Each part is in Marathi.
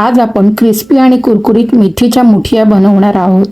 आज आपण क्रिस्पी आणि कुरकुरीत मेथीच्या मुठिया बनवणार आहोत.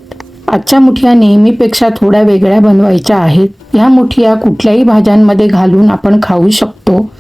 आजच्या मुठिया नेहमीपेक्षा थोड्या वेगळ्या बनवायच्या आहेत. ह्या मुठिया कुठल्याही भाज्यांमध्ये घालून आपण खाऊ शकतो.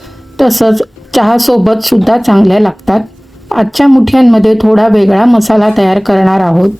तसंच चहासोबत सुद्धा चांगल्या लागतात. आजच्या मुठ्यांमध्ये थोडा वेगळा मसाला तयार करणार आहोत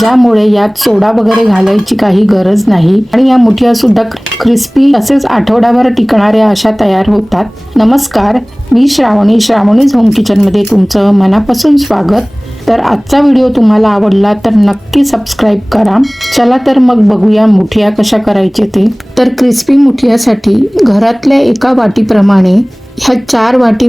ज्यामुळे यात सोडा वगैरे घालायची काही गरज नाही. आणि या मुठ्या सुद्धा क्रिस्पी तसेच आठवड्याभर टिकणाऱ्या अशा तयार होतात. नमस्कार मी श्रावणी श्रावणीज होम किचनमध्ये तुमचं मनापासून स्वागत. तर आजचा व्हिडिओ तुम्हाला आवडला तर नक्की सबस्क्राईब करा. चला तर मग बघूया मुठिया कशा करायचे ते. तर क्रिस्पी मुठियासाठी घरातल्या एका वाटीप्रमाणे ह्या चार वाटी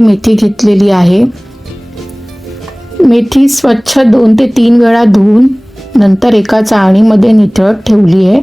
मेथी घेतलेली आहे. मेथी स्वच्छ दोन ते तीन वेळा धुवून नंतर एका चाळणीमध्ये निथळत ठेवली आहे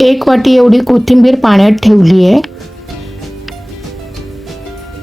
एक वाटी एवढी कोथिंबीर पाण्यात ठेवली आहे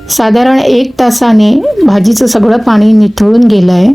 साधारण एक तासाने भाजीचं सगळं पाणी निथळून गेलं आहे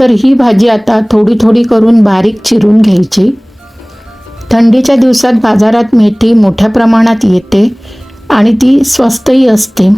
तर ही भाजी आता थोडी थोडी करून बारीक चिरून घ्यायची. थंडीच्या दिवसात बाजारात मेथी मोठ्या प्रमाणात येते आणि ती स्वस्तही असते.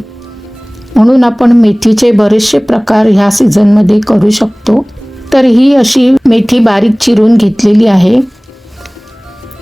म्हणून आपण मेथीचे बरेचसे प्रकार ह्या सीझनमध्ये करू शकतो. तर ही अशी मेथी बारीक चिरून घेतलेली आहे.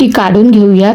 ती काढून घेऊयात.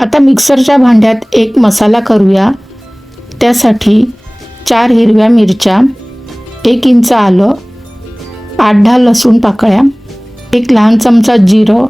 आता मिक्सरच्या भांड्यात एक मसाला करूया. त्यासाठी चार हिरव्या मिरच्या एक इंच आलं आठ दहा लसूण पाकळ्या एक लहान चमचा जिरं.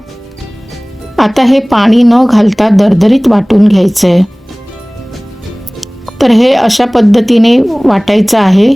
आता हे पाणी न घालता दरदरीत वाटून घ्यायचं आहे तर हे अशा पद्धतीने वाटायचं आहे.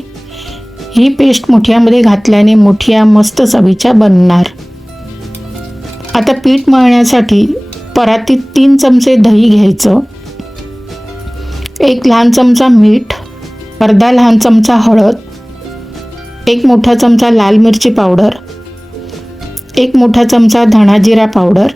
ही पेस्ट मुठ्यामध्ये घातल्याने मुठिया मस्त चवीच्या बनणार. आता पीठ मळण्यासाठी परातीत तीन चमचे दही घ्यायचं. एक लहान चमचा मीठ अर्धा लहान चमचा हळद एक मोठा चमचा लाल मिरची पावडर एक मोठा चमचा धणाजिरा पावडर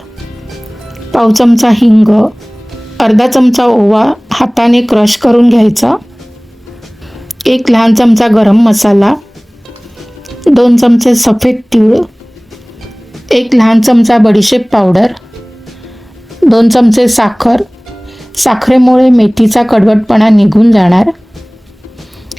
पाव चमचा हिंग अर्धा चमचा ओवा हाताने क्रश करून घ्यायचा. एक लहान चमचा गरम मसाला दोन चमचे सफेद तीळ एक लहान चमचा बडीशेप पावडर दोन चमचे साखर. साखरेमुळे मेथीचा कडवटपणा निघून जाणार.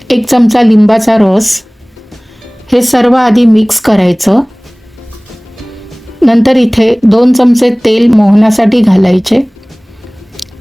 एक चमचा लिंबाचा रस. हे सर्व आधी मिक्स करायचं. नंतर इथे दोन चमचे तेल मोहनासाठी घालायचे.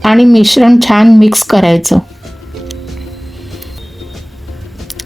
आणि मिश्रण छान मिक्स करायचं.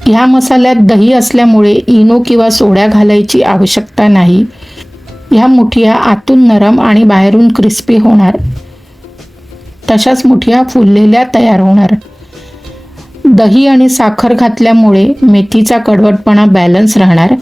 ह्या मसाल्यात दही असल्यामुळे इनो किंवा सोड्या घालायची आवश्यकता नाही. ह्या मुठिया आतून नरम आणि बाहेरून क्रिस्पी होणार. तशाच मुठिया फुललेल्या तयार होणार. दही आणि साखर घातल्यामुळे मेथीचा कडवटपणा बॅलन्स राहणार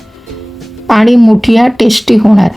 आणि मुठिया टेस्टी होणार.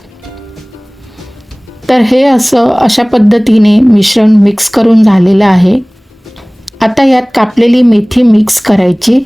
तर हे असं अशा पद्धतीने मिश्रण मिक्स करून झालेलं आहे. आता यात कापलेली मेथी मिक्स करायची.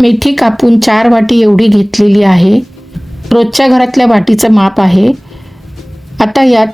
मेथी कापून चार वाटी एवढी घेतलेली आहे. रोजच्या घरातल्या वाटीचं माप आहे. आता यात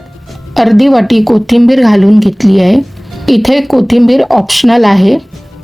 अर्धी वाटी कोथिंबीर घालून घेतली आहे. इथे कोथिंबीर ऑप्शनल आहे.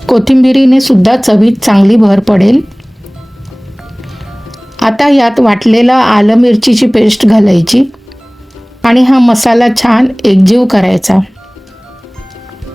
कोथिंबिरीने सुद्धा चवीत चांगली भर पडेल. आता यात वाटलेला आलं मिरचीची पेस्ट घालायची. आणि हा मसाला छान एकजीव करायचा.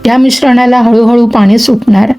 या मिश्रणाला हळूहळू पाणी सुटणार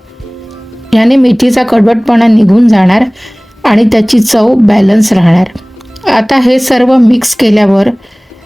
याने मेथीचा कडवटपणा निघून जाणार आणि त्याची चव बॅलन्स राहणार. आता हे सर्व मिक्स केल्यावर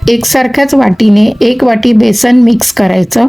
एकसारख्याच वाटीने एक वाटी बेसन मिक्स करायचं.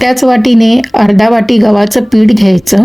त्याच वाटीने अर्धा वाटी गव्हाचं पीठ घ्यायचं.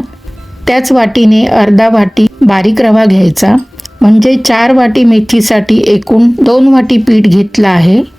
त्याच वाटीने अर्धा वाटी बारीक रवा घ्यायचा. म्हणजे चार वाटी मेथीसाठी एकूण दोन वाटी पीठ घेतलं आहे.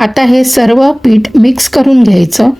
आता हे सर्व पीठ मिक्स करून घ्यायचं.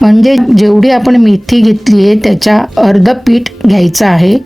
म्हणजे जेवढी आपण मेथी घेतली आहे त्याच्या अर्ध पीठ घ्यायचं आहे.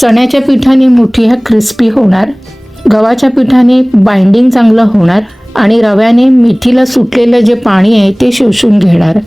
चण्याच्या पिठाने मुठी ह्या क्रिस्पी होणार. गव्हाच्या पिठाने बाइंडिंग चांगलं होणार. आणि रव्याने मेथीला सुटलेलं जे पाणी आहे ते शोषून घेणार.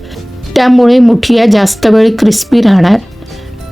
त्यामुळे मुठिया जास्त वेळ क्रिस्पी राहणार.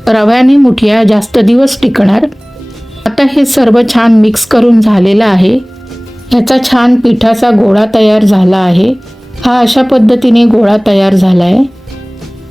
रव्याने मुठिया जास्त दिवस टिकणार. आता हे सर्व छान मिक्स करून झालेलं आहे. ह्याचा छान पिठाचा गोळा तयार झाला आहे. हा अशा पद्धतीने गोळा तयार झाला आहे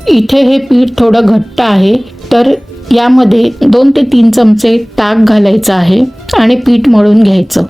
इथे हे पीठ थोडं घट्ट आहे. तर यामध्ये दोन ते तीन चमचे ताक घालायचं आहे आणि पीठ मळून घ्यायचं.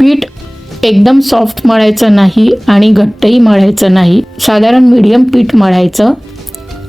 पीठ एकदम सॉफ्ट मळायचं नाही आणि घट्टही मळायचं नाही. साधारण मीडियम पीठ मळायचं.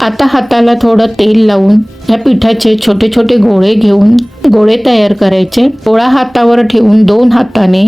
आता हाताला थोडं तेल लावून या पिठाचे छोटे छोटे गोळे घेऊन गोळे तयार करायचे. गोळा हातावर ठेवून दोन हाताने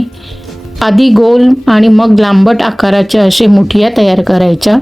आधी गोल आणि मग लांबट आकाराच्या असे मुठिया तयार करायच्या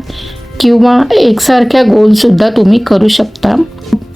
किंवा एकसारख्या गोलसुद्धा तुम्ही करू शकता.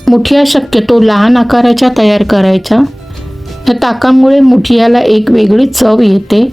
मुठिया शक्यतो लहान आकाराच्या तयार करायच्या. ह्या ताकामुळे मुठियाला एक वेगळी चव येते.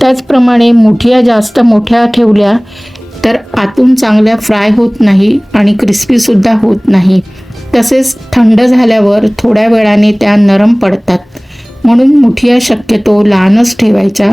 त्याचप्रमाणे मुठिया जास्त मोठ्या ठेवल्या तर आतून चांगल्या फ्राय होत नाही आणि क्रिस्पीसुद्धा होत नाही. तसेच थंड झाल्यावर थोड्या वेळाने त्या नरम पडतात. म्हणून मुठिया शक्यतो लहानच ठेवायच्या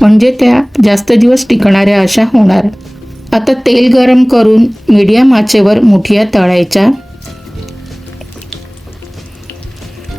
म्हणजे त्या जास्त दिवस टिकणाऱ्या अशा होणार. आता तेल गरम करून मीडियम आचेवर मुठिया तळायच्या.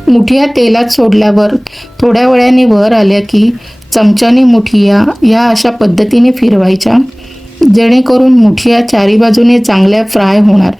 मुठिया तेलात सोडल्यावर थोड्या वेळाने वर आल्या की चमच्याने मुठिया या अशा पद्धतीने फिरवायच्या. जेणेकरून मुठिया चारी बाजूने चांगल्या फ्राय होणार.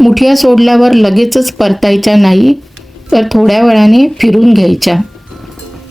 मुठिया सोडल्यावर लगेचच परतायच्या नाही तर थोड्या वेळाने फिरून घ्यायच्या.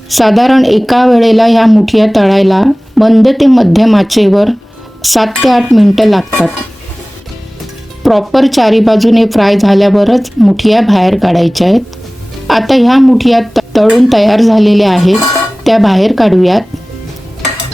साधारण एका वेळेला ह्या मुठिया तळायला मंद ते मध्यम आचेवर सात ते आठ मिनटं लागतात. प्रॉपर चारी बाजूने फ्राय झाल्यावरच मुठिया बाहेर काढायच्या आहेत. आता ह्या मुठिया त- तळून तयार झालेल्या आहेत त्या बाहेर काढूयात.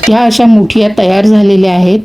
ह्या अशा मुठिया तयार झालेल्या आहेत.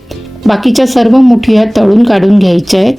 बाकीच्या सर्व मुठिया तळून काढून घ्यायच्या आहेत.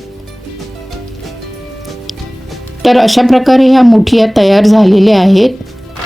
तर अशा प्रकारे ह्या मुठिया तयार झालेल्या आहेत.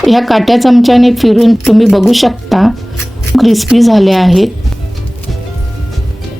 ह्या काट्या चमच्याने फिरून तुम्ही बघू शकता क्रिस्पी झाल्या आहेत.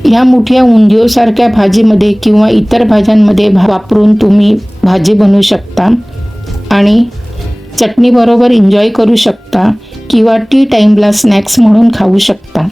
ह्या मुठ्या उंदिओसारख्या भाजीमध्ये किंवा इतर भाज्यांमध्ये वापरून तुम्ही भाजी बनवू शकता आणि चटणीबरोबर एन्जॉय करू शकता किंवा टी टाईमला स्नॅक्स म्हणून खाऊ शकता.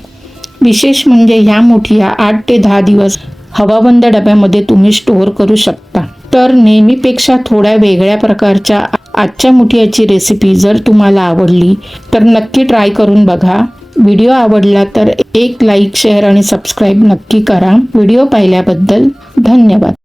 विशेष म्हणजे ह्या मुठिया आठ ते दहा दिवस हवाबंद डब्यामध्ये तुम्ही स्टोअर करू शकता. तर नेहमीपेक्षा थोड्या वेगळ्या प्रकारच्या आजच्या मुठियाची रेसिपी जर तुम्हाला आवडली तर नक्की ट्राय करून बघा. व्हिडिओ आवडला तर एक लाईक शेअर आणि सबस्क्राईब नक्की करा. व्हिडिओ पाहिल्याबद्दल धन्यवाद.